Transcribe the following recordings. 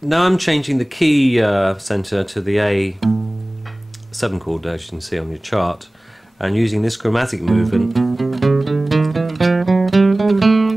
now I'm changing the key uh, center to the A7 chord as you can see on your chart and using this chromatic movement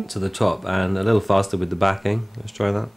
to the top and a little faster with the backing. Let's try that.